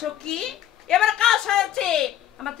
সখি এবার কাজ হয়েছে আমার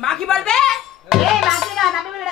মাখি এই মাখি না বলে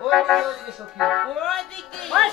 ওই দিকে ওই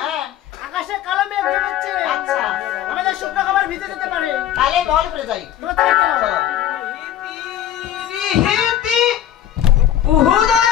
হ্যাঁ। আকাশে কালো মেঘ জমেছে। আচ্ছা। আমাদের শুকনো খাবার ভিজে যেতে পারে। তাহলে বল করে যাই। চলো। হিতি হিতি উহুদা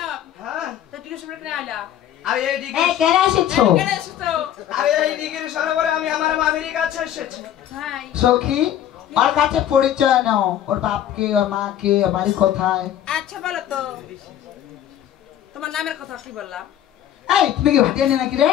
তুমি হ্যাঁ তো জিজ্ঞেস করে কেন আইলা আরে এই এই কেন এসেছ কেন এসেছ আরে এই ডিগ্রি সরোবরে আমি আমার মামির কাছে এসেছি হাই সখী ওর কাছে পরিচয় নাও। ওর বাপকে ওর মাকে বাড়ি কোথায়। আচ্ছা বলো তো। তোমার নামের কথা কি বললাম? এই তুমি কি ভাটিয়ে নাকি রে?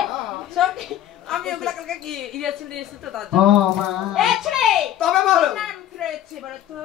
সত্যি আমি ওগুলা কালকে কি ছিল তো তার ও মা। এই ছেলে! তবে বলো। নাম কি বলো তো?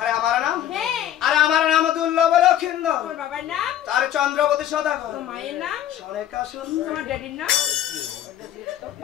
আরে আমার নাম? হ্যাঁ। আরে আমার নাম দুর্লভ লক্ষিন্দর। তোমার বাবার নাম? তার চন্দ্রবতী সদাগর। মায়ের নাম? সনেকা সুন্দর তোমার ড্যাডির নাম?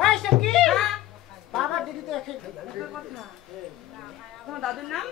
এই সখী হ্যাঁ। বাবার দিদি তো একই তোমার দাদুর নাম?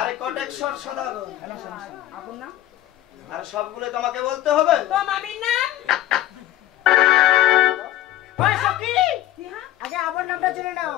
আরে কটেশ্বর সদাগর। আবুর নাম? আর সবগুলো তোমাকে বলতে হবে? তোমার মামির নাম? ওই সখী হ্যাঁ? আগে আমার নামটা জেনে নাও।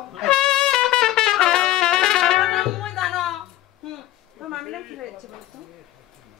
আমার নাম জানো। হুম। তোমার নাম কি রয়েছে বলো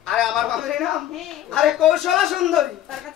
আরে আমার মামির নাম? আরে কৌশলা সুন্দরী। তার?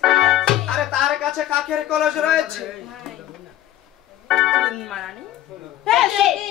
আরে তার কাছে কাকের কলস রয়েছে। মারানি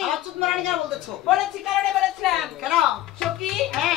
আমার চুপ মারানি কেন বলতেছো? বলেছি কারণে বলেছিলাম। কেন? সখী হ্যাঁ।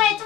হয়েছে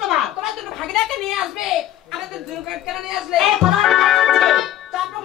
ভাগিনাকে নিয়ে আসবে। আমাদের কেন নিয়ে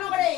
করে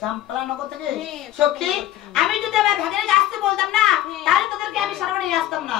চাম্পালা নগর। থেকে? হ্যাঁ। সখী যদি আমার ভাগিনাকে আসতে বলতাম না হ্যাঁ। তাহলে তোদেরকে আমি সরাসরি আসতাম না?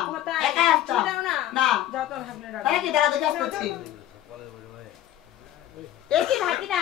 একাই আসতাম। না। না। যাও তাহলে কি দাঁড়া দেখে আসতেছি এ কি ভাগিনা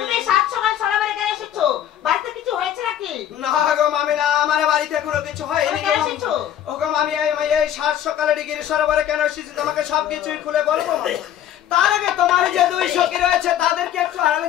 তুমি সাত সকাল সরাবারে কেন এসেছ। বাড়িতে কিছু হয়েছে নাকি? না গো মামি না আমার বাড়িতে কোনো কিছু হয়নি কেন এসেছ? ও গো মামি আমি এই সাত সকালে ডিগ্রি সরোবরে কেন এসেছি? তোমাকে সব কিছুই খুলে বলব। তার আগে তোমার যে দুই সখী রয়েছে তাদেরকে একটু আড়ালে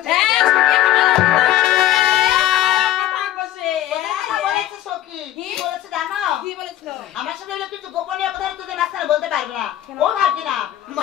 কি বলেছিল? আমার সাথে হলো কিছু গোপনীয় কথা তোদের মাঝখানে বলতে পারবে না? ও ভাবছি না।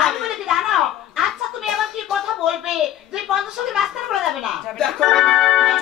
আমি বলে কি জানো? আচ্ছা তুমি এমন কি কথা বলবে? যে পঞ্চাশ সঙ্গে মাঝখানে বলা যাবে না। দেখো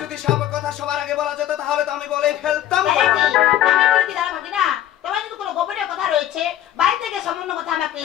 যদি সব কথা সবার আগে বলা যেত তাহলে তো আমি বলেই ফেলতাম আমি বলে কি? জানো ভাবছি না তোমার যদি কোনো গোপনীয় কথা রয়েছে। বাড়ি থেকে সম্পূর্ণ কথা আমাকে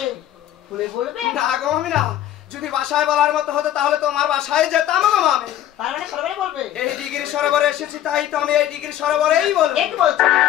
খুলে বলবে? না গো মামি না যদি বাসায় বলার মতো হতো তাহলে তোমার বাসায় যেতাম গো মামি তার মানে সবাই বলবে এই ডিগ্রি সরোবরে এসেছি তাই তো আমি এই ডিগ্রি সরোবরেই বলব এই কি বলছো না?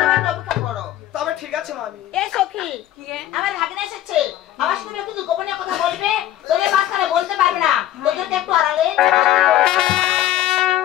তোমার একটু অপেক্ষা করো তবে ঠিক আছে মামি এ সখী কি রে? আমার ভাগিনা এসেছে আমার সাথে কিছু গোপনীয় কথা বলবে তোদের মাঝখানে বলতে পারবে না তোদেরকে একটু আড়ালে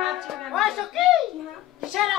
আচ্ছা? ওই সখী কিসের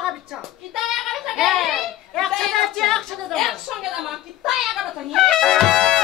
কিতাই? হ্যাঁ, একসাথে একসাথে। একসঙ্গে যাব। কিতাই থাকে?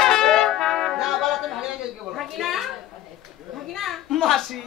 মাসি।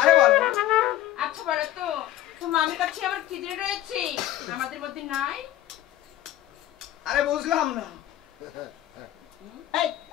আরে বলো। আচ্ছা বলো তো মামির কাছে আমার কি রয়েছে? আমাদের মধ্যে নাই? আরে বুঝলাম না।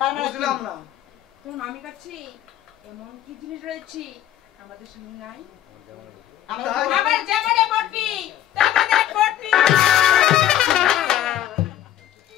মানে বুঝলাম না। তোমার মামির কাছে এমন কি জিনিস রয়েছে? আমাদের সঙ্গে নাই? আমাদের তাই? আবার যেমনে বটবি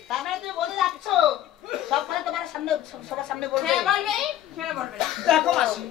তার মানে তুমি বলতে যাচ্ছ? সব কথা তোমার সামনে সবার সামনে বলবে। হ্যাঁ বলবে বলবে। দেখো মাসি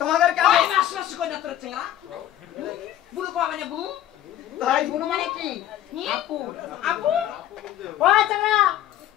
তোমাদেরকে ওই আমি মাস মাস কই না তোর চেঙ্গা বুড়ো কো মানে বুড়ো তাই? বুনু মানে কি? আপু। আপু? ওই চালা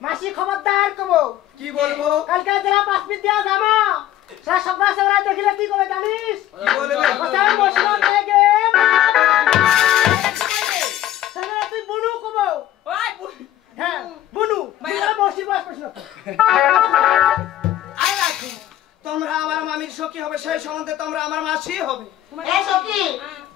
মাসি খবরদার কব। কি বলব? কালকে যারা পাঁচ মিনিট দিয়া যাব। সারা সকাল সকাল দেখিলে কি করে জানিস? বলবে? কোথায় মশলা থেকে হ্যাঁ বুনু মসি বাস রাখো। তোমরা আমার মামির সখী হবে সেই সম্বন্ধে তোমরা আমার মাসি হবে। এই সখী?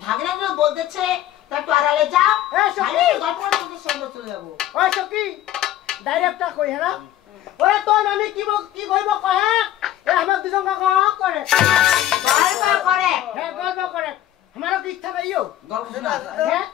ভাগিনা বলতেছে তা একটু আড়ালে যাও। এই সখী! গল্প করে তোদের সঙ্গে চলে যাব। ওই সখী ডাইরেক্টটা কই হ্যাঁ? ওরে তোর আমি কি বল- কি কইব কহে? এ আমার দুজন কাকা করে। গল্প করে। হ্যাঁ গল্প করে। আমারও কি ইচ্ছা নাই হ্যাঁ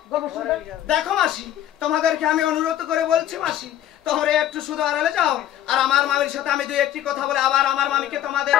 দেখো মাসি তোমাদেরকে আমি অনুরোধ করে বলছি মাসি তোমরা একটু শুধু আড়ালে যাও আর আমার মামির সাথে আমি দুই একটি কথা বলে আবার আমার মামিকে তোমাদের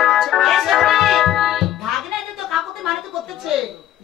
দেব। সখী কাকুতে মানিত করতেছে।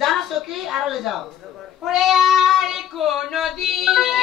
জানা সখী আড়ালে যাও। ওরে আর কোনদিন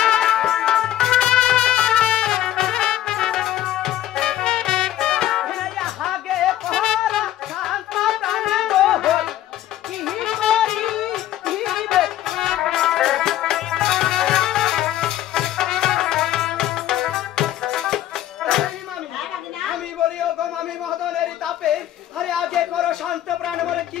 আগে করো শান্ত প্রাণ বলে কি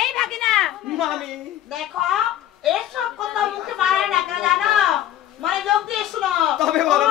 এই ভাগিনা। মামি। দেখো এসব কথা মুখে বাড়ায় না জানো? মানে লোক দিয়ে শুনো। তবে বলো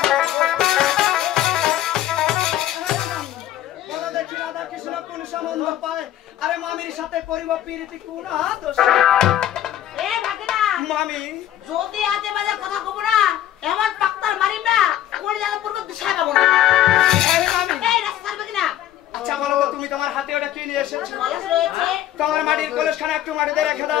একটু মাটিতে রেখে দাও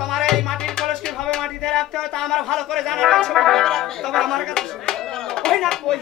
তোমার এই মাটির কলস কীভাবে মাটিতে রাখতে হয় তা আমার ভালো করে জানা আছে। তবে আমার কাছে ওই না ওই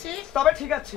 七，倒杯七个七，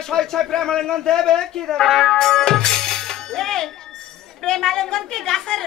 আমাকে স্বেচ্ছায় প্রেম আলিঙ্গন দেবে কি দেবে? প্রেমালিঙ্গন কি গাছের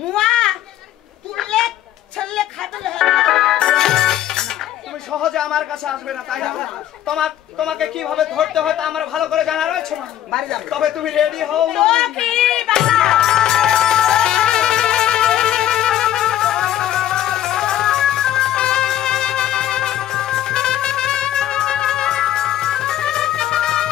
মুয়া? তুললে ছেলে খাইতে তুমি সহজে আমার কাছে আসবে না তাই না? তোমার তোমাকে কীভাবে ধরতে হয় তা আমার ভালো করে জানা রয়েছে বাড়ি যাবে। তবে তুমি রেডি হও। মামি।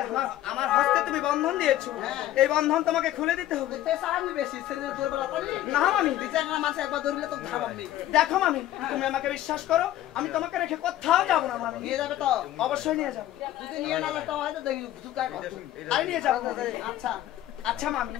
যে আমার আমার হস্তে তুমি বন্ধন দিয়েছ। হ্যাঁ। এই বন্ধন তোমাকে খুলে দিতে হবে। না মামি। দেখো মামি তুমি আমাকে বিশ্বাস করো আমি তোমাকে রেখে কোথাও যাব না মামি। নিয়ে যাবে তো? অবশ্যই নিয়ে যাব। যদি নিয়ে না যেতে হয় তো দেখি ঢুকায় নিয়ে যাব। আচ্ছা। আচ্ছা মামি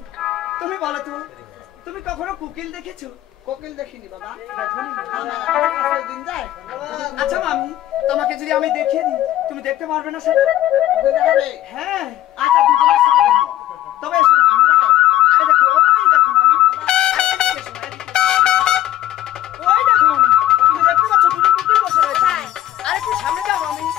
তুমি বলো তো তুমি কখনো কুকিল দেখেছ? আচ্ছা মামি তোমাকে যদি আমি দেখিয়ে দিই তুমি দেখতে পারবে না সেটা হ্যাঁ। আচ্ছা তবে